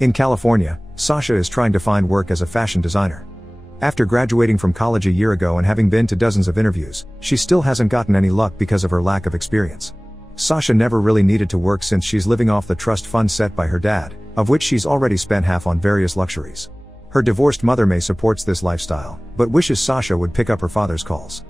In California, Sasha is trying to find work as a fashion designer. After graduating from college a year ago and having been to dozens of interviews, she still hasn't gotten any luck because of her lack of experience. Sasha never really needed to work since she's living off the trust fund set by her dad, of which she's already spent half on various luxuries. Her divorced mother May supports this lifestyle, but wishes Sasha would pick up her father's calls.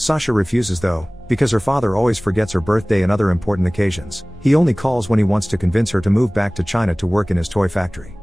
Sasha refuses though, because her father always forgets her birthday and other important occasions. He only calls when he wants to convince her to move back to China to work in his toy factory.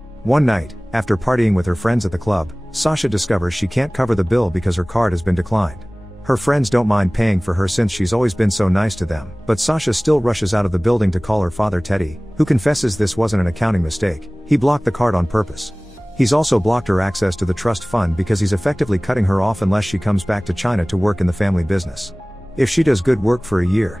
One night, after partying with her friends at the club, Sasha discovers she can't cover the bill because her card has been declined. Her friends don't mind paying for her since she's always been so nice to them, but Sasha still rushes out of the building to call her father Teddy, who confesses this wasn't an accounting mistake, he blocked the card on purpose. He's also blocked her access to the trust fund because he's effectively cutting her off unless she comes back to China to work in the family business. If she does good work for a year,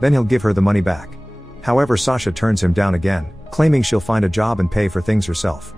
then he'll give her the money back. However, Sasha turns him down again, claiming she'll find a job and pay for things herself.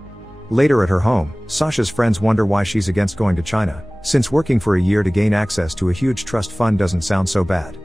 Later at her home, Sasha's friends wonder why she's against going to China, since working for a year to gain access to a huge trust fund doesn't sound so bad.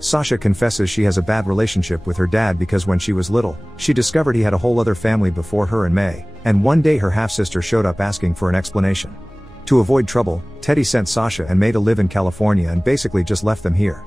Sasha confesses she has a bad relationship with her dad because when she was little, she discovered he had a whole other family before her and May, and one day her half-sister showed up asking for an explanation. To avoid trouble, Teddy sent Sasha and May to live in California and basically just left them here.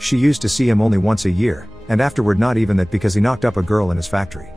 She used to see him only once a year, and afterward not even that because he knocked up a girl in his factory.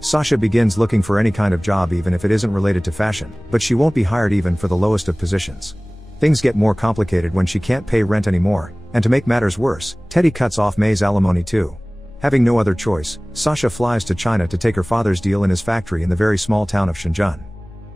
Sasha begins looking for any kind of job even if it isn't related to fashion, but she won't be hired even for the lowest of positions. Things get more complicated when she can't pay rent anymore, and to make matters worse, Teddy cuts off May's alimony too. Having no other choice, Sasha flies to China to take her father's deal in his factory in the very small town of Shenzhen.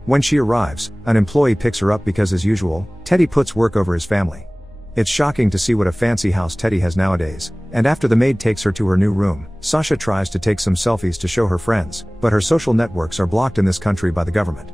When she arrives, an employee picks her up because as usual, Teddy puts work over his family. It's shocking to see what a fancy house Teddy has nowadays, and after the maid takes her to her new room, Sasha tries to take some selfies to show her friends, but her social networks are blocked in this country by the government.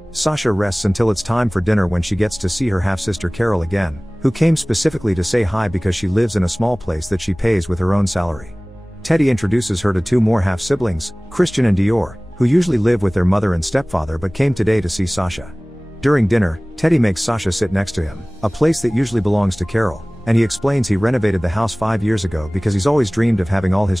Sasha rests until it's time for dinner when she gets to see her half-sister Carol again, who came specifically to say hi because she lives in a small place that she pays with her own salary. Teddy introduces her to two more half-siblings, Christian and Dior, who usually live with their mother and stepfather but came today to see Sasha. During dinner, Teddy makes Sasha sit next to him, a place that usually belongs to Carol, and he explains he renovated the house five years ago because he's always dreamed of having all his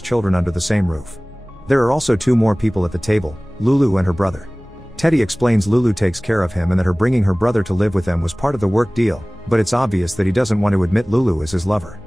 children under the same roof. There are also two more people at the table, Lulu and her brother. Teddy explains Lulu takes care of him and that her bringing her brother to live with them was part of the work deal, but it's obvious that he doesn't want to admit Lulu is his lover.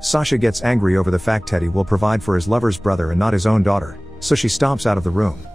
Sasha gets angry over the fact Teddy will provide for his lover's brother and not his own daughter, so she stomps out of the room.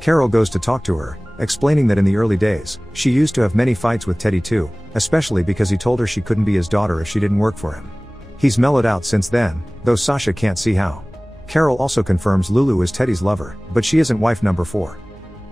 Carol goes to talk to her, explaining that in the early days, she used to have many fights with Teddy too, especially because he told her she couldn't be his daughter if she didn't work for him. He's mellowed out since then, though Sasha can't see how. Carol also confirms Lulu is Teddy's lover, but she isn't wife number 4.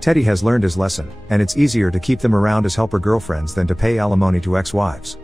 Teddy has learned his lesson, and it's easier to keep them around as helper girlfriends than to pay alimony to ex-wives.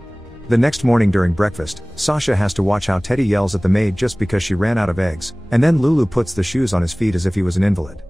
The next morning during breakfast, Sasha has to watch how Teddy yells at the maid just because she ran out of eggs, and then Lulu puts the shoes on his feet as if he was an invalid.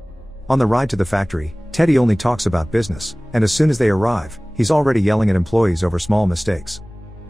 On the ride to the factory, Teddy only talks about business, and as soon as they arrive, he's already yelling at employees over small mistakes.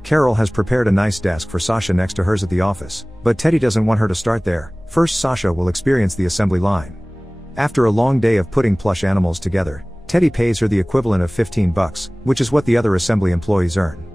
Carol has prepared a nice desk for Sasha next to hers at the office, but Teddy doesn't want her to start there. First Sasha will experience the assembly line. After a long day of putting plush animals together, Teddy pays her the equivalent of 15 bucks, which is what the other assembly employees earn.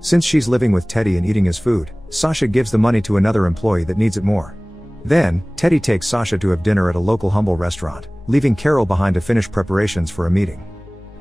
Since she's living with Teddy and eating his food, Sasha gives the money to another employee that needs it more. Then, Teddy takes Sasha to have dinner at a local humble restaurant, leaving Carol behind to finish preparations for a meeting.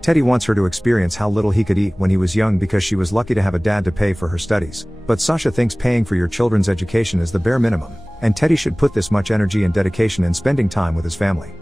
Teddy wants her to experience how little he could eat when he was young because she was lucky to have a dad to pay for her studies, but Sasha thinks paying for your children's education is the bare minimum, and Teddy should put this much energy and dedication in spending time with his family.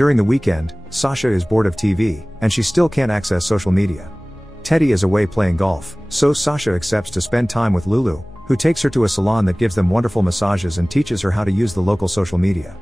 During the weekend, Sasha is bored of TV, and she still can't access social media. Teddy is away playing golf, so Sasha accepts to spend time with Lulu, who takes her to a salon that gives them wonderful massages and teaches her how to use the local social media.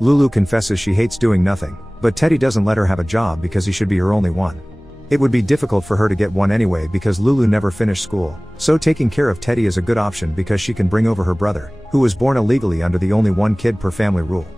Lulu confesses she hates doing nothing, but Teddy doesn't let her have a job because he should be her only one. It would be difficult for her to get one anyway because Lulu never finished school, so taking care of Teddy is a good option because she can bring over her brother, who was born illegally under the only one kid per family rule.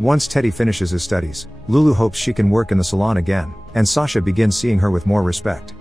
Once Teddy finishes his studies, Lulu hopes she can work in the salon again, and Sasha begins seeing her with more respect.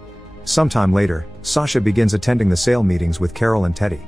Sometime later, Sasha begins attending the sale meetings with Carol and Teddy.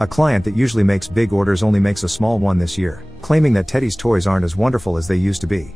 A client that usually makes big orders only makes a small one this year, claiming that Teddy's toys aren't as wonderful as they used to be.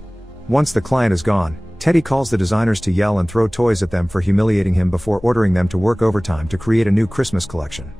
Once the client is gone, Teddy calls the designers to yell and throw toys at them for humiliating him before ordering them to work overtime to create a new Christmas collection.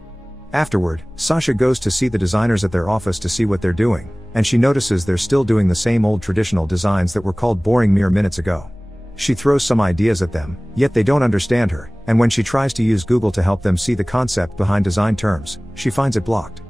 Afterward, Sasha goes to see the designers at their office to see what they're doing, and she notices they're still doing the same old traditional designs that were called boring mere minutes ago. She throws some ideas at them, yet they don't understand her, and when she tries to use Google to help them see the concept behind design terms, she finds it blocked.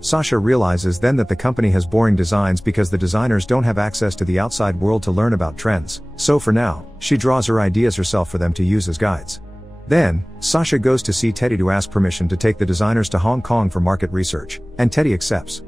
Sasha realizes then that the company has boring designs because the designers don't have access to the outside world to learn about trends, so for now, she draws her ideas herself for them to use as guides. Then, Sasha goes to see Teddy to ask permission to take the designers to Hong Kong for market research, and Teddy accepts.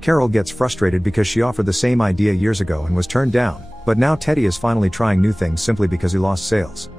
Carol gets frustrated because she offered the same idea years ago and was turned down, but now Teddy is finally trying new things simply because he lost sales.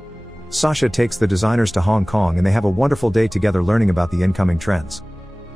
Sasha takes the designers to Hong Kong and they have a wonderful day together learning about the incoming trends.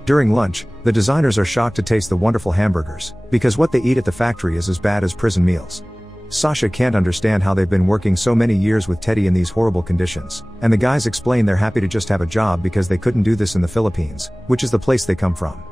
During lunch, the designers are shocked to taste the wonderful hamburgers, because what they eat at the factory is as bad as prison meals. Sasha can't understand how they've been working so many years with Teddy in these horrible conditions, and the guys explain they're happy to just have a job because they couldn't do this in the Philippines, which is the place they come from.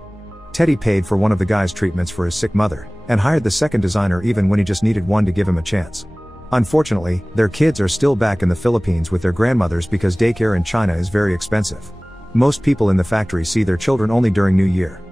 Teddy paid for one of the guy's treatments for his sick mother, and hired the second designer even when he just needed one to give him a chance. Unfortunately, their kids are still back in the Philippines with their grandmothers because daycare in China is very expensive. Most people in the factory see their children only during New Year.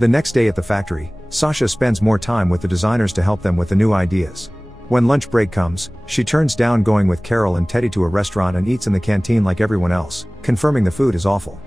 The next day at the factory, Sasha spends more time with the designers to help them with the new ideas. When lunch break comes, she turns down going with Carol and Teddy to a restaurant and eats in the canteen like everyone else, confirming the food is awful.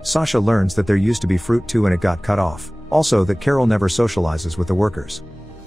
Sasha learns that there used to be fruit too and it got cut off, also that Carol never socializes with the workers.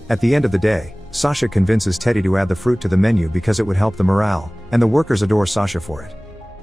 At the end of the day, Sasha convinces Teddy to add the fruit to the menu because it would help the morale, and the workers adore Sasha for it.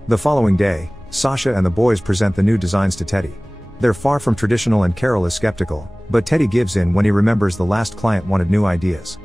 The following day, Sasha and the boys present the new designs to Teddy. They're far from traditional and Carol is skeptical, but Teddy gives in when he remembers the last client wanted new ideas.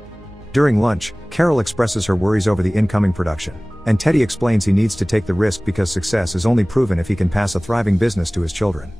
During lunch, Carol expresses her worries over the incoming production, and Teddy explains he needs to take the risk because success is only proven if he can pass a thriving business to his children.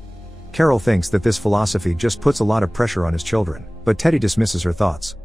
Carol thinks that this philosophy just puts a lot of pressure on his children, but Teddy dismisses her thoughts.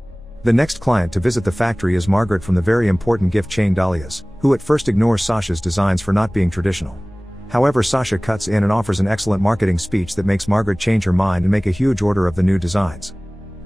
The next client to visit the factory is Margaret from the very important gift chain Dahlia's, who at first ignores Sasha's designs for not being traditional. However Sasha cuts in and offers an excellent marketing speech that makes Margaret change her mind and make a huge order of the new designs.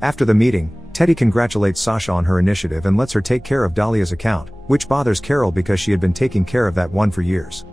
After the meeting, Teddy congratulates Sasha on her initiative and lets her take care of Dahlia's account, which bothers Carol because she had been taking care of that one for years.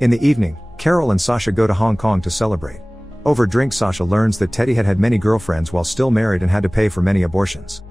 In the evening, Carol and Sasha go to Hong Kong to celebrate. Over drink Sasha learns that Teddy had had many girlfriends while still married and had to pay for many abortions.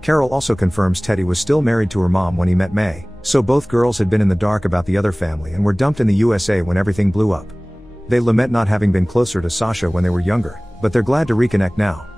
Carol also confirms Teddy was still married to her mom when he met May, so both girls had been in the dark about the other family and were dumped in the USA when everything blew up. They lament not having been closer to Sasha when they were younger, but they're glad to reconnect now.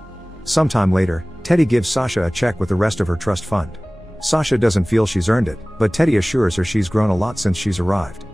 Sometime later, Teddy gives Sasha a check with the rest of her trust fund. Sasha doesn't feel she's earned it, but Teddy assures her she's grown a lot since she's arrived.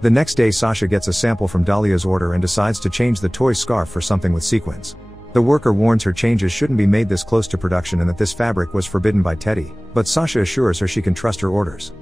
The next day Sasha gets a sample from Dahlia's order and decides to change the toy scarf for something with sequins. The worker warns her changes shouldn't be made this close to production and that this fabric was forbidden by Teddy, but Sasha assures her she can trust her orders.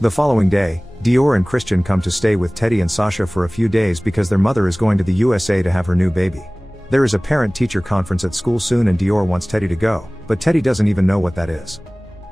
The following day, Dior and Christian come to stay with Teddy and Sasha for a few days because their mother is going to the USA to have her new baby. There is a parent-teacher conference at school soon and Dior wants Teddy to go, but Teddy doesn't even know what that is.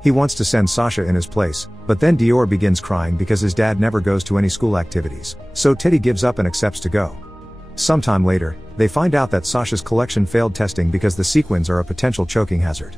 He wants to send Sasha in his place, but then Dior begins crying because his dad never goes to any school activities, so Teddy gives up and accepts to go. Sometime later, they find out that Sasha's collection failed testing because the sequins are a potential choking hazard.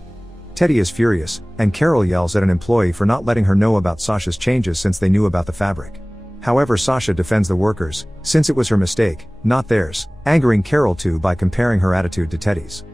Teddy is furious, and Carol yells at an employee for not letting her know about Sasha's changes since they knew about the fabric. However Sasha defends the workers, since it was her mistake, not theirs, angering Carol too by comparing her attitude to Teddy's.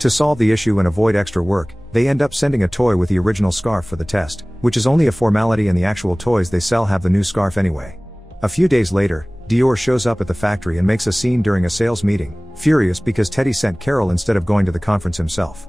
To solve the issue and avoid extra work, they end up sending a toy with the original scarf for the test, which is only a formality and the actual toys they sell have the new scarf anyway. A few days later, Dior shows up at the factory and makes a scene during a sales meeting, furious because Teddy sent Carol instead of going to the conference himself.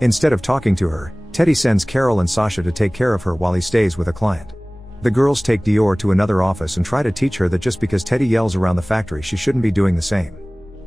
Instead of talking to her, Teddy sends Carol and Sasha to take care of her while he stays with a client. The girls take Dior to another office and try to teach her that just because Teddy yells around the factory she shouldn't be doing the same.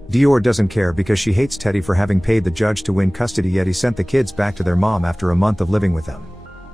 Dior doesn't care because she hates Teddy for having paid the judge to win custody yet he sent the kids back to their mom after a month of living with them.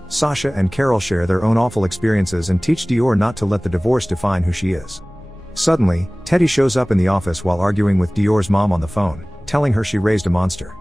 Sasha and Carol share their own awful experiences and teach Dior not to let the divorce define who she is. Suddenly, Teddy shows up in the office while arguing with Dior's mom on the phone, telling her she raised a monster.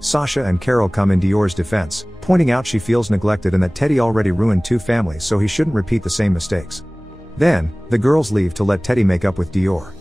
Sasha and Carol come in Dior's defense, pointing out she feels neglected and that Teddy already ruined two families so he shouldn't repeat the same mistakes. Then, the girls leave to let Teddy make up with Dior.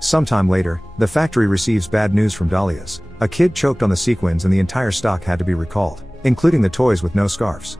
Sometime later, the factory receives bad news from Dahlia's. A kid choked on the sequins and the entire stock had to be recalled, including the toys with no scarves.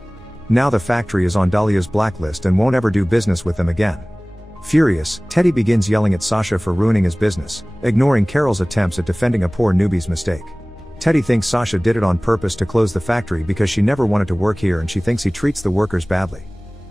Now the factory is on Dahlia's blacklist and won't ever do business with them again. Furious, Teddy begins yelling at Sasha for ruining his business, ignoring Carol's attempts at defending a poor newbie's mistake. Teddy thinks Sasha did it on purpose to close the factory because she never wanted to work here and she thinks he treats the workers badly.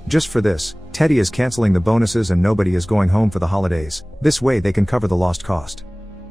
Just for this, Teddy is canceling the bonuses and nobody is going home for the holidays, this way they can cover the lost cost.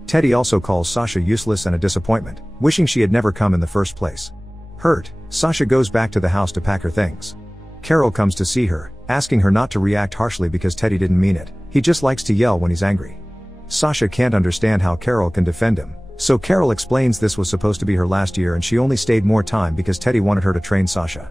Teddy also calls Sasha useless and a disappointment, wishing she had never come in the first place. Hurt, Sasha goes back to the house to pack her things. Carol comes to see her, asking her not to react harshly because Teddy didn't mean it, he just likes to yell when he's angry. Sasha can't understand how Carol can defend him, so Carol explains this was supposed to be her last year and she only stayed more time because Teddy wanted her to train Sasha.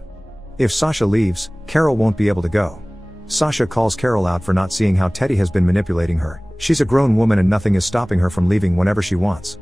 If Sasha leaves, Carol won't be able to go. Sasha calls Carol out for not seeing how Teddy has been manipulating her, she's a grown woman and nothing is stopping her from leaving whenever she wants.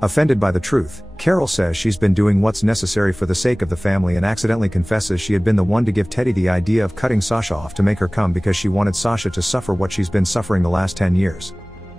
Offended by the truth, Carol says she's been doing what's necessary for the sake of the family and accidentally confesses she had been the one to give Teddy the idea of cutting Sasha off to make her come because she wanted Sasha to suffer what she's been suffering the last 10 years.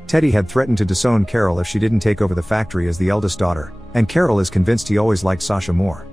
Teddy had threatened to disown Carol if she didn't take over the factory as the eldest daughter, and Carol is convinced he always liked Sasha more.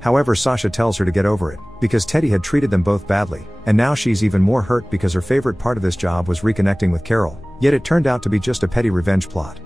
However Sasha tells her to get over it, because Teddy had treated them both badly, and now she's even more hurt because her favorite part of this job was reconnecting with Carol, yet it turned out to be just a petty revenge plot.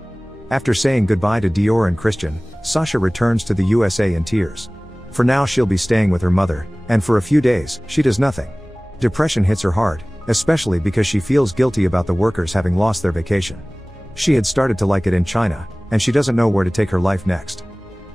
After saying goodbye to Dior and Christian, Sasha returns to the USA in tears. For now she'll be staying with her mother, and for a few days, she does nothing. Depression hits her hard, especially because she feels guilty about the workers having lost their vacation. She had started to like it in China, and she doesn't know where to take her life next.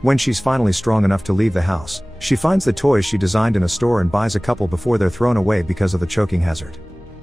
When she's finally strong enough to leave the house, she finds the toys she designed in a store and buys a couple before they're thrown away because of the choking hazard.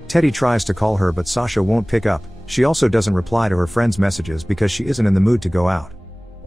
Teddy tries to call her but Sasha won't pick up, she also doesn't reply to her friends' messages because she isn't in the mood to go out.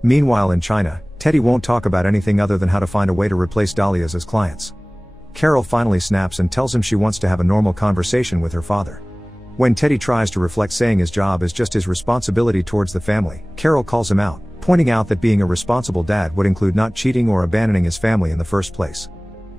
Meanwhile in China, Teddy won't talk about anything other than how to find a way to replace Dahlias as clients. Carol finally snaps and tells him she wants to have a normal conversation with her father. When Teddy tries to reflect saying his job is just his responsibility towards the family, Carol calls him out, pointing out that being a responsible dad would include not cheating or abandoning his family in the first place.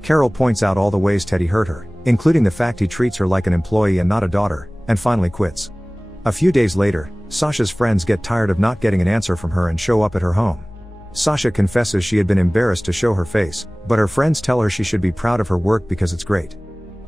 Carol points out all the ways Teddy hurt her, including the fact he treats her like an employee and not a daughter, and finally quits. A few days later, Sasha's friends get tired of not getting an answer from her and show up at her home. Sasha confesses she had been embarrassed to show her face, but her friends tell her she should be proud of her work because it's great.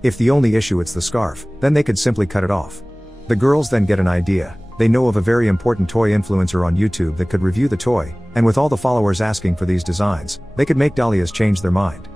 If the only issue it's the scarf, then they could simply cut it off. The girls then get an idea, they know of a very important toy influencer on YouTube that could review the toy, and with all the followers asking for these designs, they could make Dahlias change their mind.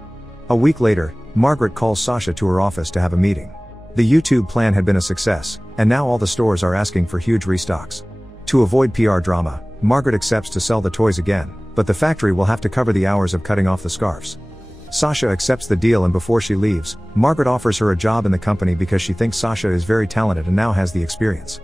A week later, Margaret calls Sasha to her office to have a meeting. The YouTube plan had been a success, and now all the stores are asking for huge restocks. To avoid PR drama, Margaret accepts to sell the toys again, but the factory will have to cover the hours of cutting off the scarves. Sasha accepts the deal and before she leaves, Margaret offers her a job in the company because she thinks Sasha is very talented and now has the experience.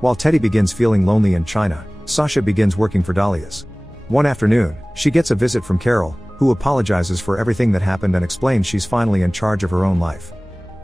While Teddy begins feeling lonely in China, Sasha begins working for Dahlias. One afternoon, she gets a visit from Carol, who apologizes for everything that happened and explains she's finally in charge of her own life.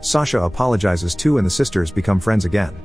Sasha apologizes too and the sisters become friends again.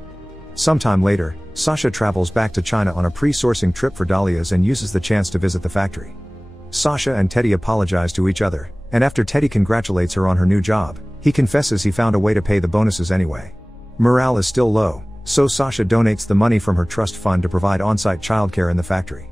Sometime later, Sasha travels back to China on a pre-sourcing trip for Dahlias and uses the chance to visit the factory. Sasha and Teddy apologize to each other, and after Teddy congratulates her on her new job, he confesses he found a way to pay the bonuses anyway. Morale is still low, so Sasha donates the money from her trust fund to provide on-site childcare in the factory.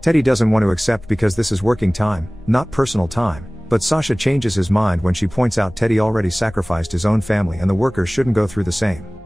Teddy doesn't want to accept because this is working time, not personal time, but Sasha changes his mind when she points out Teddy already sacrificed his own family and the workers shouldn't go through the same.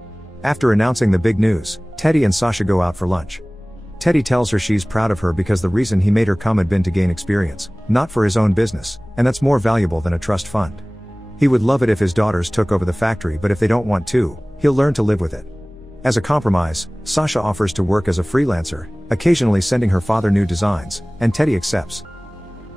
After announcing the big news, Teddy and Sasha go out for lunch. Teddy tells her she's proud of her because the reason he made her come had been to gain experience, not for his own business, and that's more valuable than a trust fund. He would love it if his daughters took over the factory but if they don't want to, he'll learn to live with it. As a compromise, Sasha offers to work as a freelancer, occasionally sending her father new designs, and Teddy accepts.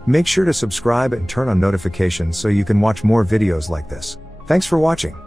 Make sure to subscribe and turn on notifications so you can watch more videos like this. Thanks for watching.